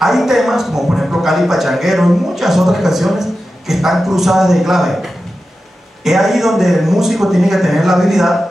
Hay temas, como por ejemplo Cali Pachanguero y muchas otras canciones que están cruzadas de clave. Es ahí donde el músico tiene que tener la habilidad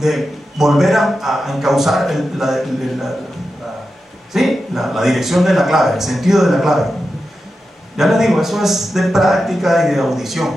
de volver a, a encauzar la, dirección de la clave, el sentido de la clave. Ya les digo, eso es de práctica y de audición.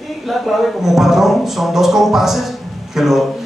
Y la clave como patrón son dos compases,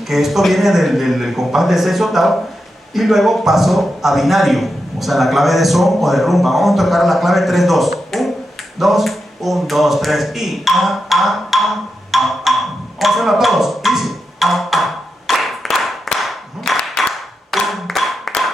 que, esto viene del, compás de seis octavos, y luego paso a binario, o sea, la clave de son o de rumba. Vamos a tocar la clave 3-2. 1, 2, 1, 2, 3 y A, A, A, A, A. Vamos a hacerlo a todos. Dice A, A.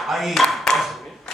Ahí.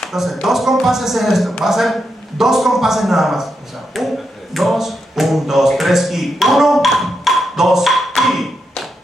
Entonces, dos compases es esto. Va a ser dos compases nada más. O sea, 1, 2, 1, 2, 3 y 1, 2 y.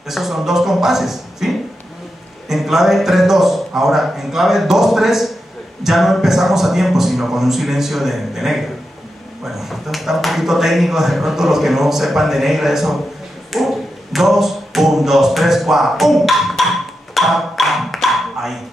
Esos son dos compases, ¿sí? En clave 3-2. Ahora, en clave 2-3 ya no empezamos a tiempo, sino con un silencio de, de negra. Bueno, esto está un poquito técnico, de pronto los que no sepan de negra, eso. 1, 2, 1, 2, 3, 4, 1. Ahí.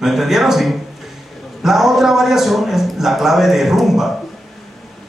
¿Lo entendieron? Sí. La otra variación es la clave de rumba.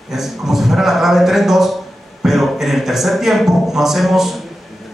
Es como si fuera la clave 3-2, pero en el tercer tiempo no hacemos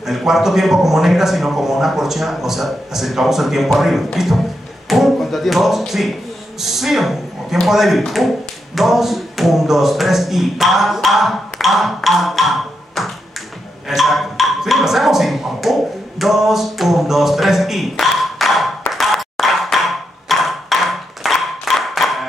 el cuarto tiempo como negra, sino como una corchea, o sea, acentuamos el tiempo arriba. ¿Listo? ¿Cuánto tiempo? dos, sí. Sí, tiempo débil. Un, dos, un, dos, tres y a, a, a, a, a. Exacto. Sí, lo hacemos sí. Un, dos, un, dos, tres y.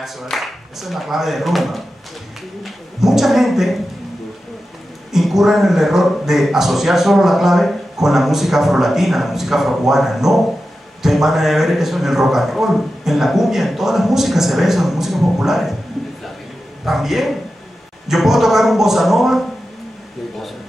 Eso es. Esa es la clave de rumba. Mucha gente incurre en el error de asociar solo la clave con la música afrolatina, la música afrocubana. No. Ustedes van a ver eso en el rock and roll, en la cumbia, en todas las músicas se ve eso, en músicas populares. También. Yo puedo tocar un bossa nova.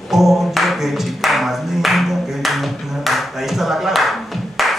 Oye, qué chica más linda. Ahí está la clave.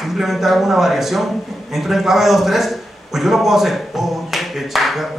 Simplemente hago una variación. Entro en clave 2-3, pues yo lo puedo hacer. Oye, qué chica.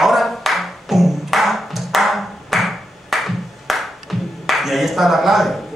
Ahora, pum, y ahí está la clave.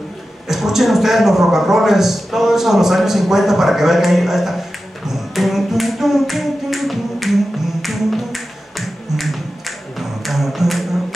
Escuchen ustedes los rock and rolls, todo eso de los años 50 para que vean que ahí, ahí está.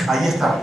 Ahí está.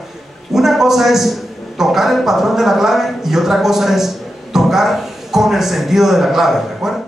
Una cosa es tocar el patrón de la clave y otra cosa es tocar con el sentido de la clave, ¿recuerdan?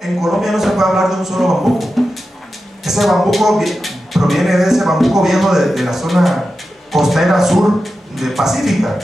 En Colombia no se puede hablar de un solo bambuco. Ese bambuco vi- proviene de ese bambuco viejo de, de la zona costera sur de Pacífica.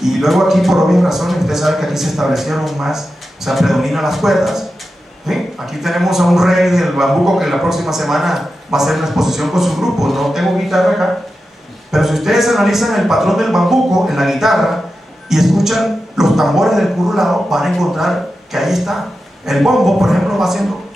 Y luego aquí, por obvias razones, ustedes saben que aquí se establecieron más, o sea, predominan las cuerdas. Aquí tenemos a un rey del bambuco que la próxima semana va a hacer una exposición con su grupo. No tengo guitarra acá. Pero si ustedes analizan el patrón del bambuco en la guitarra y escuchan los tambores del curulao, van a encontrar que ahí está. El bombo, por ejemplo, va haciendo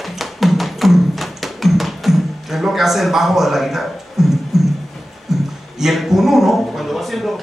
es lo que hace el bajo de la guitarra. Y el cununo, cuando va haciendo,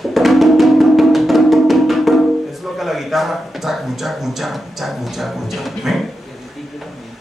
guitarra, chacu, chacu, chacu, chacu, chacu, chacu. ¿Ven?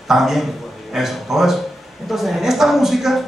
También, eso, todo eso. Entonces, en esta música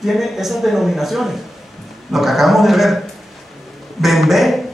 tiene esas denominaciones. Lo que acabamos de ver, bembé,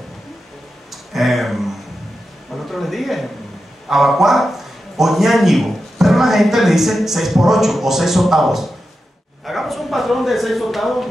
eh, ¿cuál otro les dije? Abacuá o ñáñigo. Pero la gente le dice 6 por 8 o 6 octavos. Hagamos un patrón de 6 octavos.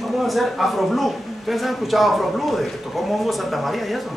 Vamos a hacer Afro Blue. ¿Ustedes han escuchado Afro Blue? De que tocó Mongo Santa María y eso.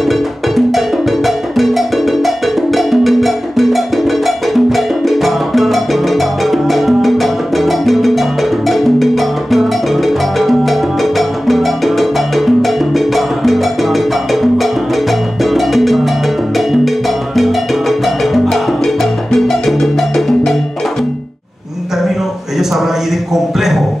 Complejo.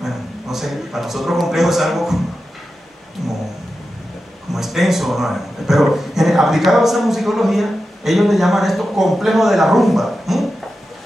Bueno, no sé, para nosotros complejo es algo como, como, extenso, ¿no? pero en- aplicado a esa musicología, ellos le llaman esto complejo de la rumba.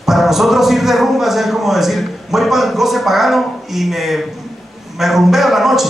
Para nosotros ir de rumba es como decir, voy para el goce pagano y me, me rumbeo la noche.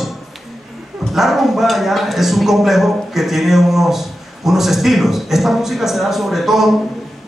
La rumba ya es un complejo que tiene unos, unos estilos. Esta música se da sobre todo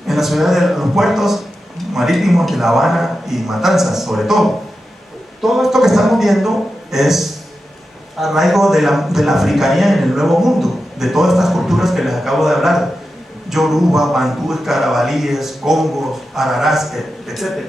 en las ciudades de los puertos marítimos de La Habana y Matanzas, sobre todo. Todo esto que estamos viendo es arraigo de la, de la africanía en el Nuevo Mundo, de todas estas culturas que les acabo de hablar. yoruba, bantúes, carabalíes, congos, ararás, etc.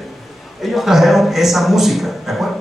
Ellos trajeron esa música, ¿de acuerdo?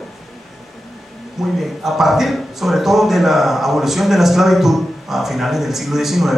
Muy bien. A partir, sobre todo, de la abolición de la esclavitud a finales del siglo XIX,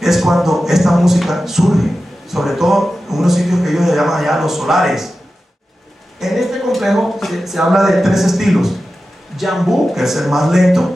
es cuando esta música surge, sobre todo en unos sitios que ellos llaman allá los solares. En este complejo se, habla de tres estilos: Jambú, que es el más lento,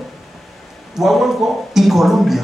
Guaguancó y Columbia,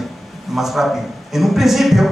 más rápido. En un principio,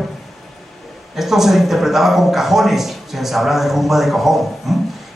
esto se interpretaba con cajones, o sea, se habla de rumba de cajón,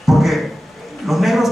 porque los negros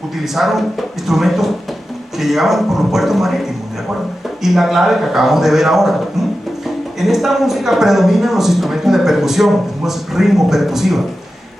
utilizaron instrumentos que llegaban por los puertos marítimos, ¿de acuerdo? Y la clave que acabamos de ver ahora. En esta música predominan los instrumentos de percusión, ritmo percusivo.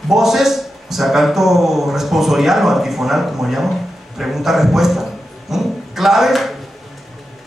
Voces, o sea, canto responsorial o antifonal, como llaman, pregunta-respuesta. Claves,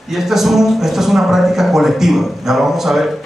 y esta es, un, esta es una práctica colectiva, ya lo vamos a ver.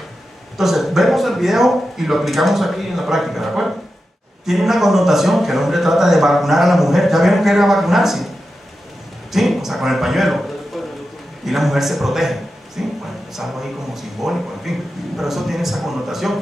Entonces, vemos el video y lo aplicamos aquí en la práctica, ¿de acuerdo? tiene una connotación que el hombre trata de vacunar a la mujer. Ya vieron que era vacunarse. ¿Sí? O sea, con el pañuelo. Y la mujer se protege. Es algo ahí como simbólico, en fin. Pero eso tiene esa connotación.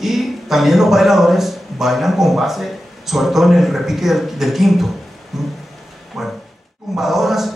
Y también los bailadores bailan con base, sobre todo en el repique del, quinto. Bueno, tumbadoras.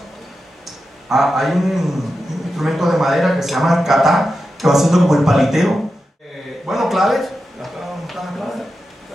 Hay un, instrumento de madera que se llama catá, que va haciendo como el paliteo. Eh, bueno, claves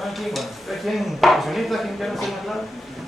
aquí, bueno, ¿quién, profesionista, quién quiere hacer una clave?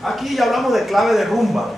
Aquí ya hablamos de clave de rumba,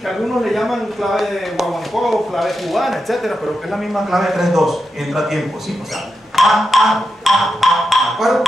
que algunos le llaman clave de guaguancó, clave cubana, etcétera, pero que es la misma clave 3-2, entra a tiempo, ¿sí? O sea, A, A, A, A, ¿de acuerdo?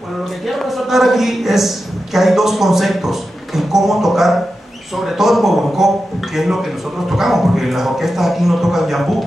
Bueno, lo que quiero resaltar aquí es que hay dos conceptos en cómo tocar, sobre todo el guaguancó, que es lo que nosotros tocamos, porque las orquestas aquí no tocan jambú,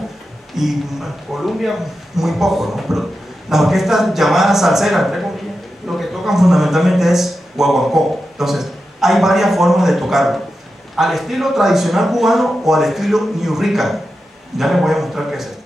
y Colombia muy poco, ¿no? Pero las orquestas llamadas salseras, lo que tocan fundamentalmente es guaguancó. Entonces, hay varias formas de tocarlo. Al estilo tradicional cubano o al estilo New Rican. Ya les voy a mostrar qué es esto.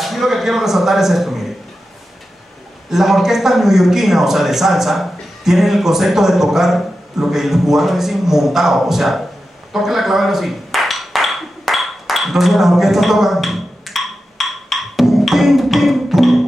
Aquí lo que quiero resaltar es esto, mire. Las orquestas neoyorquinas, o sea, de salsa, tienen el concepto de tocar lo que los cubanos dicen montado, o sea, toca la clave así. Entonces las orquestas tocan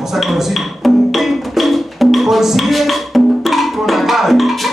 o sea, como decir, coincide con la clave.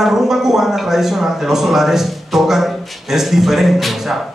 La rumba cubana tradicional de los solares tocan, es diferente, o sea,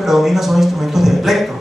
predominan son instrumentos de plectro.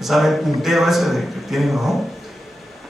¿Saben el punteo ese de, que tienen no?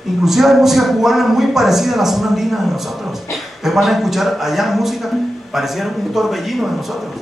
Inclusive hay música cubana muy parecida a la zona andina de nosotros. Ustedes van a escuchar allá música parecida a un torbellino de nosotros.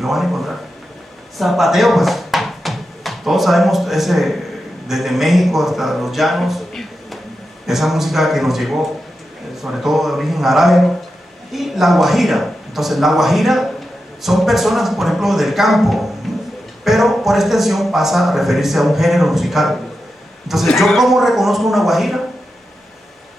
lo van a encontrar. Zapateo, pues. Todos sabemos ese, desde México hasta los llanos, esa música que nos llegó, eh, sobre todo de origen árabe. Y la guajira. Entonces, la guajira son personas, por ejemplo, del campo, pero por extensión pasa a referirse a un género musical. Entonces, ¿yo cómo reconozco una guajira?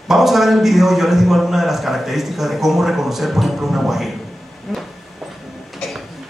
Vamos a ver el video y yo les digo algunas de las características de cómo reconocer, por ejemplo, una guajira.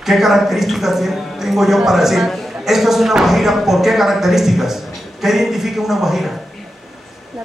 ¿Qué características tengo yo para decir, esto es una guajira? ¿Por qué características? ¿Qué identifica una guajira?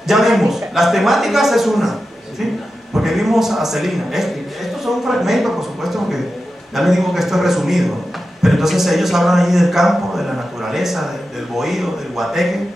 Ya vimos, las temáticas es una. ¿sí? Porque vimos a Celina. Estos son fragmentos, por supuesto, que ya les digo que esto es resumido. Pero entonces ellos hablan ahí del campo, de la naturaleza, del bohío, del guateque.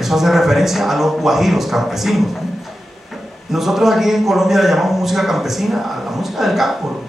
Eso hace referencia a los guajiros campesinos. Nosotros aquí en Colombia le llamamos música campesina a la música del campo,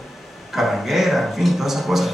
caranguera, en fin, todas esas cosas.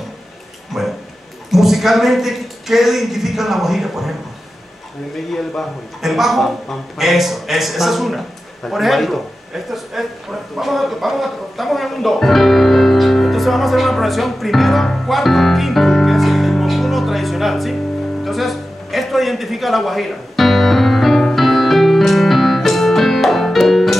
Bueno, musicalmente, ¿qué identifica la guajira, por ejemplo? el bajo. ¿El bajo? Eso, esa es una. Por ejemplo, esto es, vamos a, vamos a, estamos en un do. Entonces vamos a hacer una progresión primero, cuarto, quinto, que es el montuno tradicional, ¿sí? Entonces, esto identifica la guajira.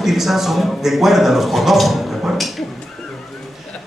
Utilizan son de cuerda, los cordófonos, ¿de acuerdo?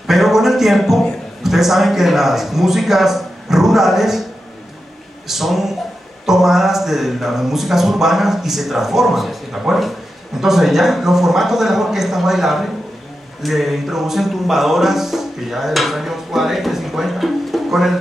Pero con el tiempo, ustedes saben que las músicas rurales son tomadas de las músicas urbanas y se transforman, ¿de acuerdo? Entonces ya los formatos de las orquestas bailables le introducen tumbadoras, que ya de los años 40, 50, con el,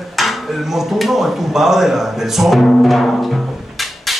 el montuno o el tumbado del son.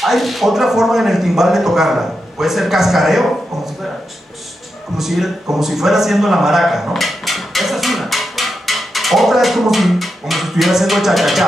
Hay otra forma en el timbal de tocarla, puede ser cascareo, como si fuera, como si, como si fuera haciendo la maraca, ¿no? Esa es una. Otra es como si, como si estuviera haciendo cha-cha-cha.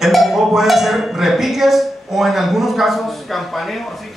El bongo puede ser repiques o en algunos casos campaneo así.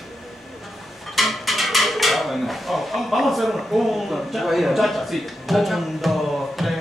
Ah, vamos a hacer una. Un cha-cha, sí. Un, dos, tres